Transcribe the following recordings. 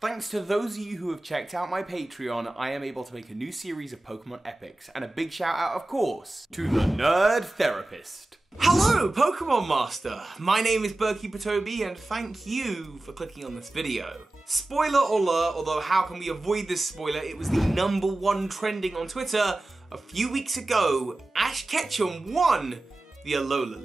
Thanks to those of you who have checked out my Patreon, I am able to make a new series of Pokemon Epics, and a big shout out, of course, to the Nerd Therapist. Hello, Pokemon Master! My name is Bird Keeper Toby, and thank you for clicking on this video. Spoiler alert, although how can we avoid this spoiler? It was the number one trending on Twitter a few weeks ago. Ash Ketchum won the Alola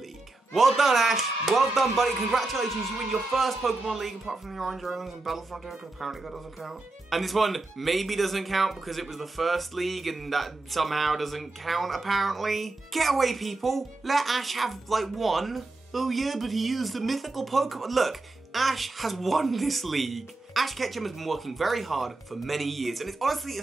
League. Well done, Ash. Well done, buddy. Congratulations. You win your first Pokemon League apart from the Orange Islands and Battle Frontier, because apparently that doesn't count. And this one maybe doesn't count because it was the first league and that somehow doesn't count, apparently. Get away, people. Let Ash have, like, one. Oh, yeah, but he used the mythical Pokemon. Look, Ash has won this league. Ash Ketchum has been working very hard for many years, and it's honestly a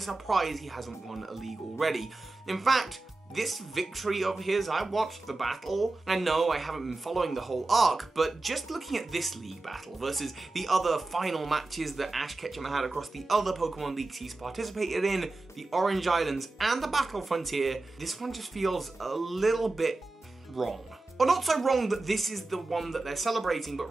surprise he hasn't won a league already. In fact, this victory of his, I watched the battle. I know I haven't been following the whole arc, but just looking at this league battle versus the other final matches that Ash Ketchum had across the other Pokemon leagues he's participated in, the Orange Islands and the Battle Frontier, this one just feels a little bit wrong. Or not so wrong that this is the one that they're celebrating, but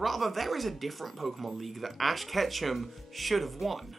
rather there is a different Pokemon League that Ash Ketchum should have won.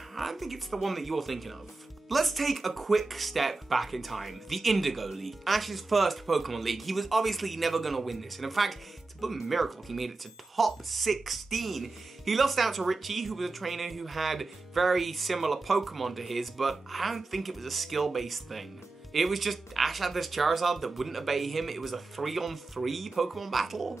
I think it's the one that you're thinking of. Let's take a quick step back in time. The Indigo League, Ash's first Pokemon League. He was obviously never going to win this, and in fact, it's a miracle he made it to top 16. He lost out to Richie, who was a trainer who had very similar Pokemon to his, but I don't think it was a skill-based thing. It was just Ash had this Charizard that wouldn't obey him. It was a three on three Pokemon battle.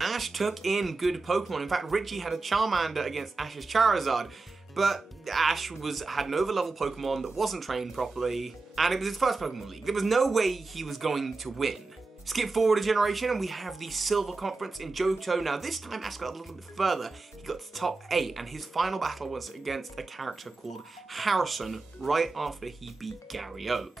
Ash took in good Pokemon. In fact, Richie had a Charmander against Ash's Charizard. But Ash was had an overlevel Pokemon that wasn't trained properly, and it was his first Pokemon League. There was no way he was going to win. Skip forward a generation and we have the Silver Conference in Johto. Now this time Ash got a little bit further. He got to top 8 and his final battle was against a character called Harrison right after he beat Gary Oak.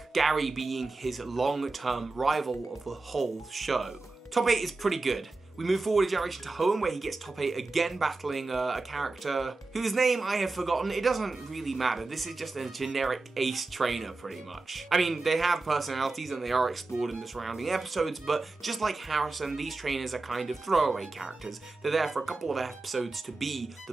Gary being his long-term rival of the whole show. Top 8 is pretty good. We move forward a generation to Hoenn, where he gets top 8 again, battling uh, a character whose name I have forgotten. It doesn't really matter. This is just a generic ace trainer, pretty much. I mean, they have personalities and they are explored in the surrounding episodes, but just like Harrison, these trainers are kind of throwaway characters. They're there for a couple of episodes to be the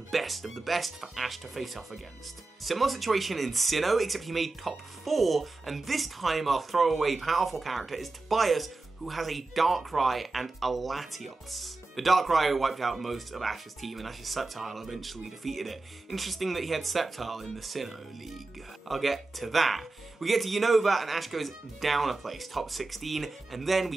best of the best for Ash to face off against. Similar situation in Sinnoh, except he made top 4, and this time our throwaway powerful character is Tobias, who has a Darkrai and a Latios. The Darkrai wiped out most of Ash's team and Ash's Sceptile eventually defeated it. Interesting that he had Sceptile in the Sinnoh League. I'll get to that. We get to Unova and Ash goes down a place, top 16, and then we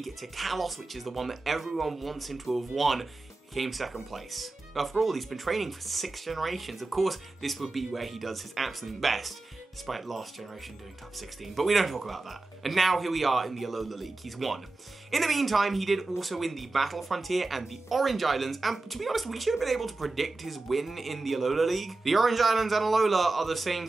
get to Kalos, which is the one that everyone wants him to have won. He came second place. After all, he's been training for six generations. Of course, this would be where he does his absolute best despite last generation doing top 16, but we don't talk about that. And now here we are in the Alola League, he's won. In the meantime, he did also win the Battle Frontier and the Orange Islands, and to be honest, we should have been able to predict his win in the Alola League. The Orange Islands and Alola are the same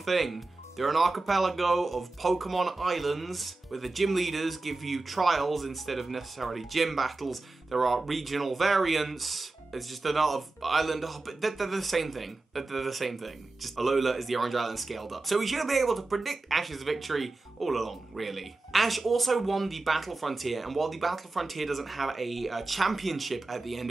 thing. They're an archipelago of Pokemon islands where the gym leaders give you trials instead of necessarily gym battles. There are regional variants, it's just a lot of island oh, hop. They're, they're the same thing. They're, they're, the same thing. Just Alola is the Orange Island scaled up. So we should have been able to predict Ash's victory all along, really. Ash also won the Battle Frontier, and while the Battle Frontier doesn't have a, a, championship at the end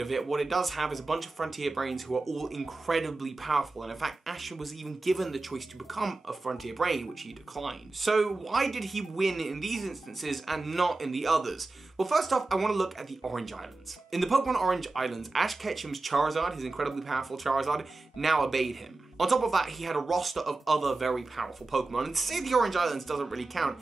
of it, what it does have is a bunch of Frontier Brains who are all incredibly powerful, and in fact, Ash was even given the choice to become a Frontier Brain, which he declined. So why did he win in these instances and not in the others? Well, first off, I want to look at the Orange Islands. In the Pokemon Orange Islands, Ash Ketchum's Charizard, his incredibly powerful Charizard, now obeyed him. On top of that, he had a roster of other very powerful Pokemon, and to say the Orange Islands doesn't really count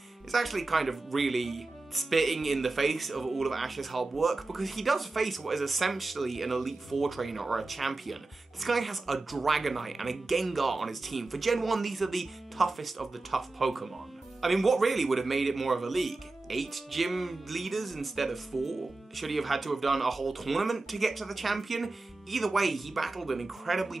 is actually kind of really spitting in the face of all of Ash's hard work because he does face what is essentially an Elite Four trainer or a champion. This guy has a Dragonite and a Gengar on his team. For Gen 1, these are the toughest of the tough Pokemon. I mean, what really would have made it more of a league? eight gym leaders instead of four? Should he have had to have done a whole tournament to get to the champion? Either way, he battled an incredibly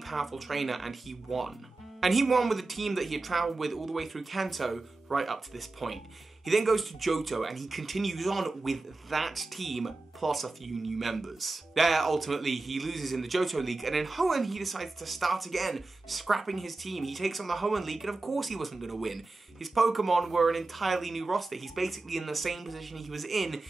powerful trainer and he won. And he won with a team that he had travelled with all the way through Kanto right up to this point. He then goes to Johto and he continues on with that team plus a few new members. There, ultimately, he loses in the Johto League, and in Hoenn, he decides to start again, scrapping his team. He takes on the Hoenn League, and of course he wasn't going to win. His Pokemon were an entirely new roster. He's basically in the same position he was in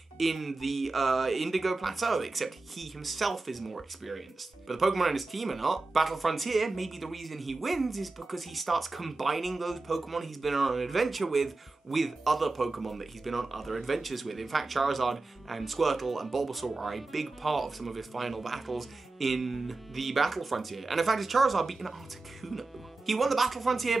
in the uh, Indigo Plateau, except he himself is more experienced. But the Pokemon on his team are not. Battle Frontier, maybe the reason he wins is because he starts combining those Pokemon he's been on an adventure with with other Pokemon that he's been on other adventures with. In fact, Charizard and Squirtle and Bulbasaur are a big part of some of his final battles in the Battle Frontier. And in fact, his Charizard beaten Articuno. He won the Battle Frontier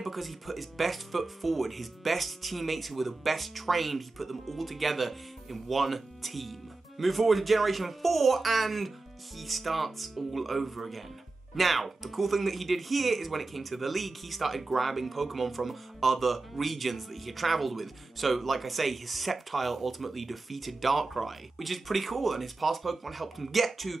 because he put his best foot forward. His best teammates who were the best trained, he put them all together in one team. Move forward to Generation 4 and he starts all over again. Now, the cool thing that he did here is when it came to the league, he started grabbing Pokemon from other regions that he had traveled with. So, like I say, his Sceptile ultimately defeated Darkrai, which is pretty cool, and his past Pokemon helped him get to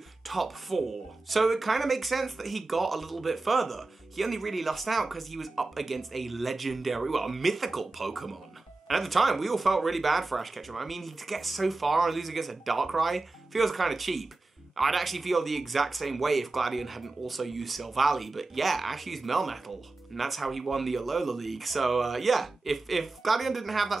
top four. So it kind of makes sense that he got a little bit further. He only really lost out because he was up against a legendary, well, a mythical Pokemon. And at the time, we all felt really bad for Ash Ketchum. I mean, to get so far and lose against a Darkrai feels kind of cheap. I'd actually feel the exact same way if Gladion hadn't also used Silvally, but yeah, Ash used Melmetal, and that's how he won the Alola League. So uh, yeah, if, if Gladion didn't have that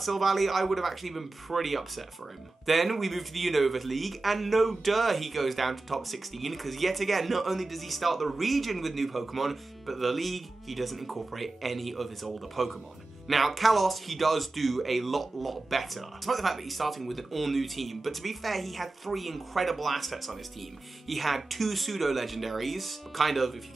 Silvally, I would have actually been pretty upset for him. Then we move to the Unova League, and no duh, he goes down to top 16, because yet again, not only does he start the region with new Pokemon, but the league, he doesn't incorporate any of his older Pokemon. Now, Kalos, he does do a lot, lot better. Despite the fact that he's starting with an all-new team, but to be fair, he had three incredible assets on his team. He had two pseudo-legendaries, kind of, if you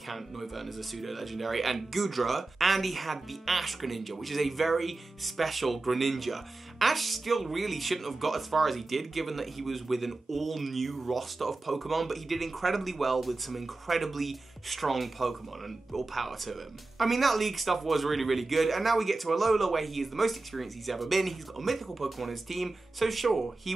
count Noivern as a pseudo-legendary, and Goodra, and he had the Ash Greninja, which is a very special Greninja. Ash still really shouldn't have got as far as he did, given that he was with an all-new roster of Pokemon, but he did incredibly well with some incredibly strong Pokemon, and all power to him. I mean, that League stuff was really, really good, and now we get to Alola, where he is the most experienced he's ever been. He's got a mythical Pokemon on his team, so sure, he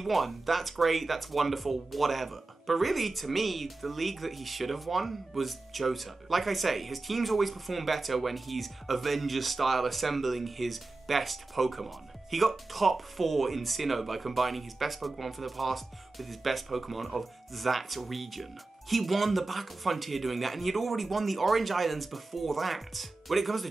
won. That's great, that's wonderful, whatever. But really, to me, the league that he should have won was Johto. Like I say, his teams always perform better when he's Avengers style assembling his best Pokemon. He got top four in Sinnoh by combining his best Pokemon from the past with his best Pokemon of that region. He won the Battle Frontier doing that, and he had already won the Orange Islands before that. When it comes to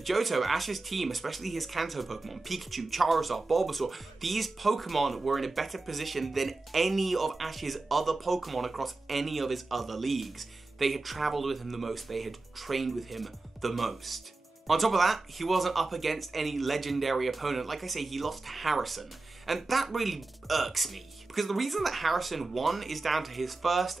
Johto, Ash's team, especially his Kanto Pokemon, Pikachu, Charizard, Bulbasaur, these Pokemon were in a better position than any of Ash's other Pokemon across any of his other leagues. They had traveled with him the most, they had trained with him the most. On top of that, he wasn't up against any legendary opponent. Like I say, he lost Harrison. And that really irks me. Because the reason that Harrison won is down to his first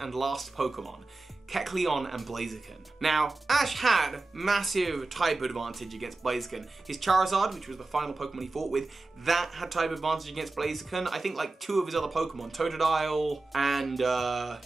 and last Pokemon, Kecleon and Blaziken. Now, Ash had massive type advantage against Blaziken. His Charizard, which was the final Pokemon he fought with, that had type advantage against Blaziken. I think like two of his other Pokemon, Totodile and uh,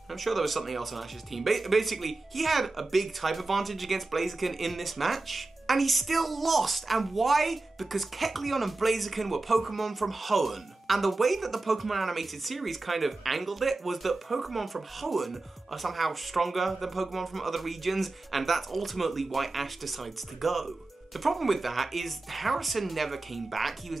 I'm sure there was something else on Ash's team. Ba basically, he had a big type advantage against Blaziken in this match, and he still lost. And why? Because Kecleon and Blaziken were Pokemon from Hoenn. And the way that the Pokemon animated series kind of angled it was that Pokemon from Hoenn are somehow stronger than Pokemon from other regions, and that's ultimately why Ash decides to go. The problem with that is Harrison never came back, he was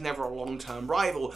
never a long-term rival.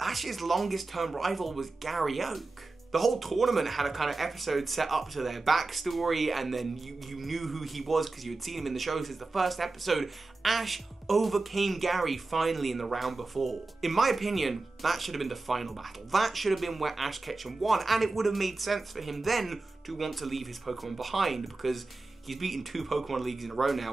Ash's longest term rival was Gary Oak the whole tournament had a kind of episode set up to their backstory, and then you, you knew who he was because you had seen him in the show since the first episode. Ash overcame Gary finally in the round before. In my opinion, that should have been the final battle. That should have been where Ash Ketchum won, and it would have made sense for him then to want to leave his Pokemon behind because he's beaten two Pokemon leagues in a row now,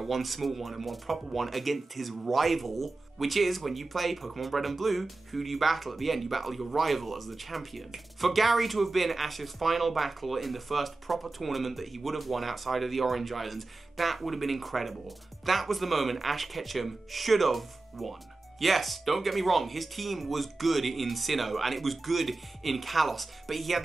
one small one and one proper one, against his rival which is when you play Pokemon Red and Blue, who do you battle at the end? You battle your rival as the champion. For Gary to have been Ash's final battle in the first proper tournament that he would have won outside of the Orange Islands, that would have been incredible. That was the moment Ash Ketchum should have won. Yes, don't get me wrong, his team was good in Sinnoh and it was good in Kalos, but he had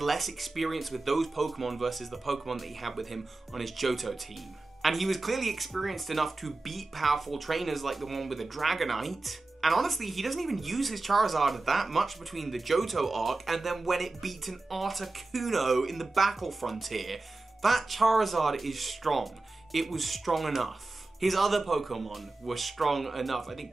less experience with those Pokemon versus the Pokemon that he had with him on his Johto team. And he was clearly experienced enough to beat powerful trainers like the one with a Dragonite. And honestly, he doesn't even use his Charizard that much between the Johto arc and then when it beat an Articuno in the Battle Frontier. That Charizard is strong. It was strong enough. His other Pokemon were strong enough. I think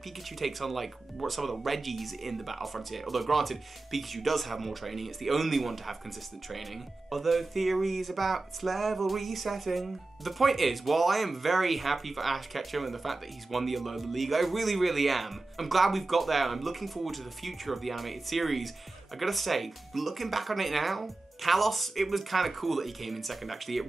Pikachu takes on like some of the Regis in the Battle Frontier. Although granted, Pikachu does have more training. It's the only one to have consistent training. Although theories about its level resetting. The point is, while I am very happy for Ash Ketchum and the fact that he's won the Alola League, I really, really am. I'm glad we've got there. I'm looking forward to the future of the animated series. I gotta say, looking back on it now, Kalos, it was kind of cool that he came in second actually. It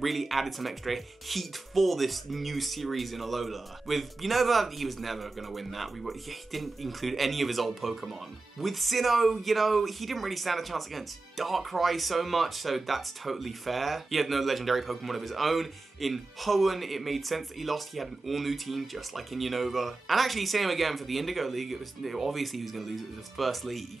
really added some extra heat for this new series in Alola. With Unova, he was never going to win that. We were, he didn't include any of his old Pokemon. With Sinnoh, you know, he didn't really stand a chance against Darkrai so much, so that's totally fair. He had no legendary Pokemon of his own. In Hoenn, it made sense that he lost. He had an all-new team, just like in Unova. And actually, same again for the Indigo League. It was obviously he was going to lose. It was his first league.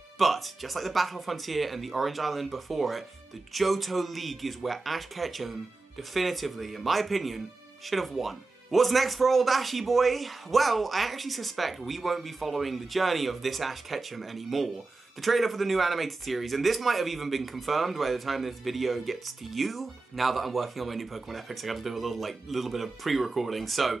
But, just like the Battle Frontier and the Orange Island before it, the Johto League is where Ash Ketchum, definitively, in my opinion, should have won. What's next for old Ashy boy? Well, I actually suspect we won't be following the journey of this Ash Ketchum anymore. The trailer for the new animated series, and this might have even been confirmed by the time this video gets to you. Now that I'm working on my new Pokemon Epics, I gotta do a little like little bit of pre-recording, so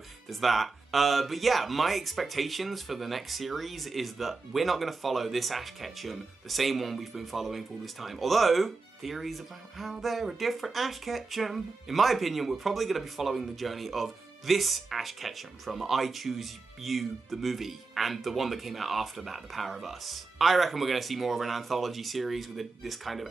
there's that. Uh, but yeah, my expectations for the next series is that we're not gonna follow this Ash Ketchum, the same one we've been following for all this time. Although, theories about how they're a different Ash Ketchum. In my opinion, we're probably to be following the journey of this Ash Ketchum from I Choose You, the movie, and the one that came out after that, The Power of Us. I reckon we're going to see more of an anthology series with a, this kind of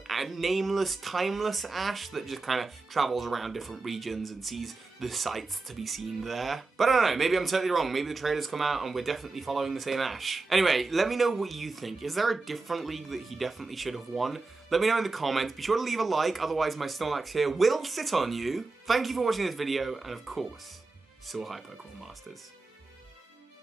nameless, timeless Ash that just kind of travels around different regions and sees the sights to be seen there. But I don't know, maybe I'm totally wrong. Maybe the trailers come out and we're definitely following the same Ash. Anyway, let me know what you think. Is there a different league that he definitely should have won? Let me know in the comments. Be sure to leave a like, otherwise my Snorlax here will sit on you. Thank you for watching this video, and of course, so hi Pokemon Masters.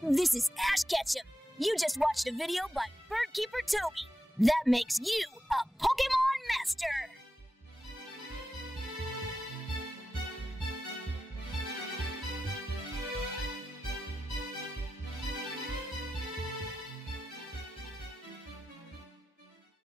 This is Ash Ketchum. You just watched a video by Birdkeeper Toby. That makes you a Pokemon Master.